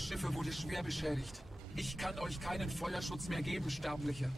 Schiffe wurde schwer beschädigt. Ich kann euch keinen Feuerschutz mehr geben, Sterbliche.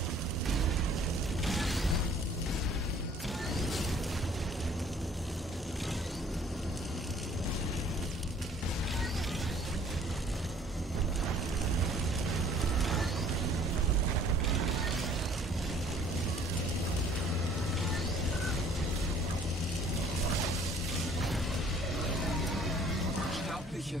Sterbliche.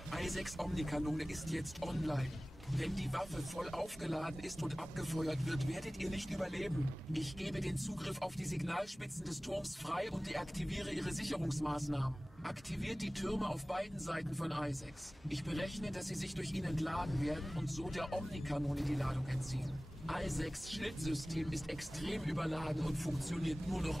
I6 Omnikanone ist jetzt online. Wenn die Waffe voll aufgeladen ist und abgefeuert wird, werdet ihr nicht überleben. Ich gebe den Zugriff auf die Signalspitzen des Turms frei und deaktiviere ihre Sicherungsmaßnahmen. Aktiviert die Türme auf beiden Seiten von I6. Ich berechne, dass sie sich durch ihn entladen werden und so der Omnikanone die Ladung entziehen. I6 Schildsystem ist extrem überladen und funktioniert nur noch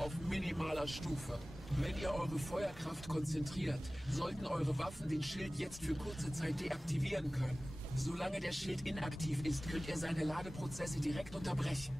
auf minimaler Stufe. Wenn ihr eure Feuerkraft konzentriert, sollten eure Waffen den Schild jetzt für kurze Zeit deaktivieren können. Solange der Schild inaktiv ist, könnt ihr seine Ladeprozesse direkt unterbrechen.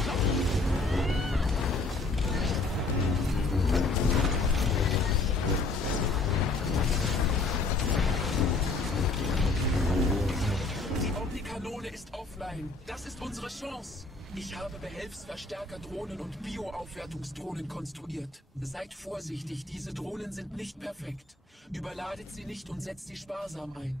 Sein. Das ist unsere Chance. Ich habe Behelfsverstärker-Drohnen und Bio-Aufwertungsdrohnen konstruiert. Seid vorsichtig, diese Drohnen sind nicht perfekt. Überladet sie nicht und setzt sie sparsam ein.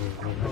Mhm.